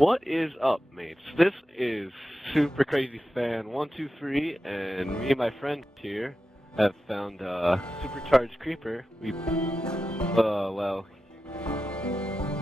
What is up, mates? This is Super Crazy Fan 123, and me and my friend here have found a supercharged creeper. We, uh, well,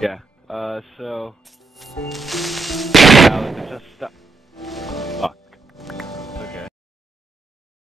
yeah. Uh, so,